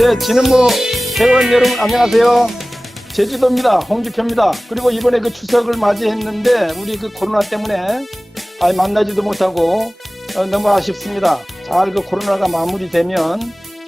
예, 지는모 회원 여러분 안녕하세요. 제주도입니다. 홍주표입니다. 그리고 이번에 그 추석을 맞이했는데 우리 그 코로나 때문에 아예 만나지도 못하고 어, 너무 아쉽습니다. 잘 그 코로나가 마무리되면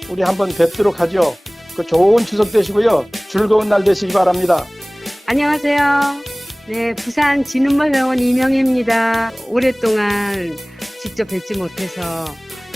우리 한번 뵙도록 하죠. 그 좋은 추석 되시고요. 즐거운 날 되시기 바랍니다. 안녕하세요. 네, 부산 진흥모 회원 이명희입니다. 오랫동안 직접 뵙지 못해서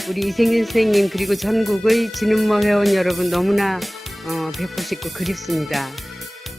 우리 이생진 선생님 그리고 전국의 진흥모 회원 여러분 너무나 어, 뵙고 싶고 그립습니다.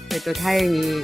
그래도 다행히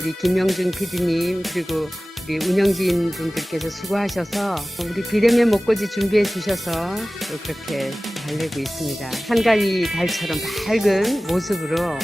우리 김명준 PD님 그리고 우리 운영진 분들께서 수고하셔서 우리 비대면 목고지 준비해 주셔서 또 그렇게 달래고 있습니다. 한가위 달처럼 밝은 모습으로 어,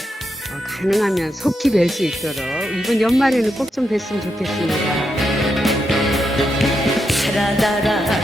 가능하면 속히 뵐 수 있도록 이번 연말에는 꼭 좀 뵀으면 좋겠습니다. 살아나라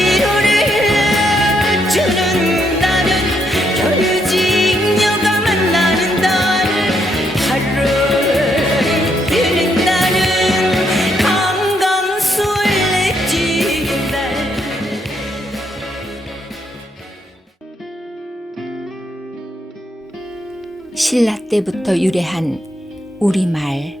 신라 때부터 유래한 우리말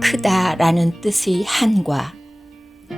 크다라는 뜻의 한과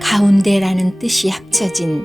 가운데라는 뜻이 합쳐진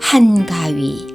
한가위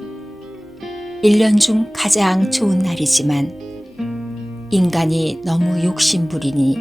1년 중 가장 좋은 날이지만 인간이 너무 욕심부리니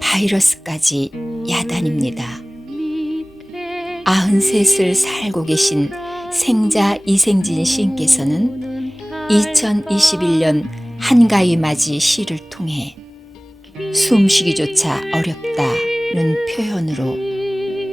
바이러스까지 야단입니다. 93을 살고 계신 생자 이생진 시인께서는 2021년 한가위 맞이 시를 통해 숨쉬기조차 어렵다는 표현으로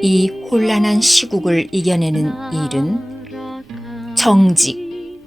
이 혼란한 시국을 이겨내는 일은 정직,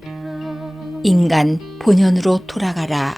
인간 본연으로 돌아가라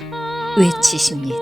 외치십니다.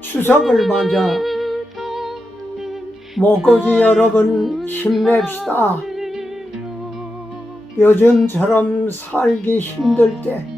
추석을 맞아 목고지 여러분 힘냅시다. 요즘처럼 살기 힘들 때,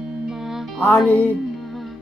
아니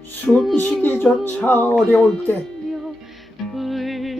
숨쉬기조차 어려울 때,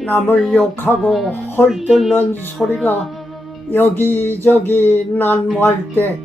남을 욕하고 헐뜯는 소리가 여기저기 난무할 때,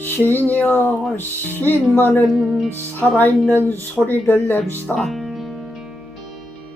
시인이여 시인만은 살아있는 소리를 냅시다.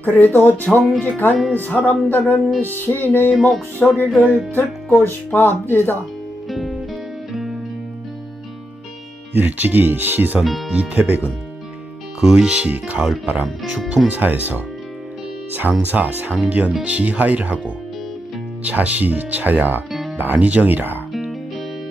그래도 정직한 사람들은 시인의 목소리를 듣고 싶어 합니다. 일찍이 시선 이태백은 그의 시 가을바람 추풍사에서 상사 상견 지하일 하고 차시 차야 난이정이라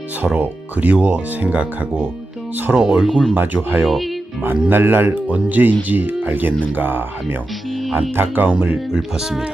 서로 그리워 생각하고 서로 얼굴 마주하여 만날 날 언제인지 알겠는가 하며 안타까움을 읊었습니다.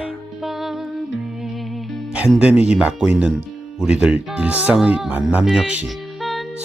팬데믹이 맞고 있는 우리들 일상의 만남 역시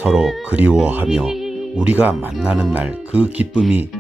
서로 그리워하며 우리가 만나는 날 그 기쁨이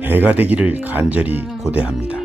배가 되기를 간절히 고대합니다.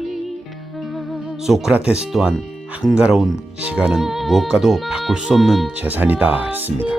소크라테스 또한 한가로운 시간은 무엇과도 바꿀 수 없는 재산이다 했습니다.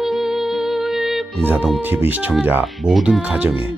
인사동 TV 시청자 모든 가정에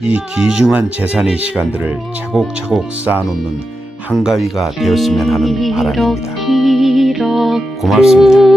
이 귀중한 재산의 시간들을 차곡차곡 쌓아놓는 한가위가 되었으면 하는 바람입니다. 고맙습니다.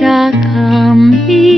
come here.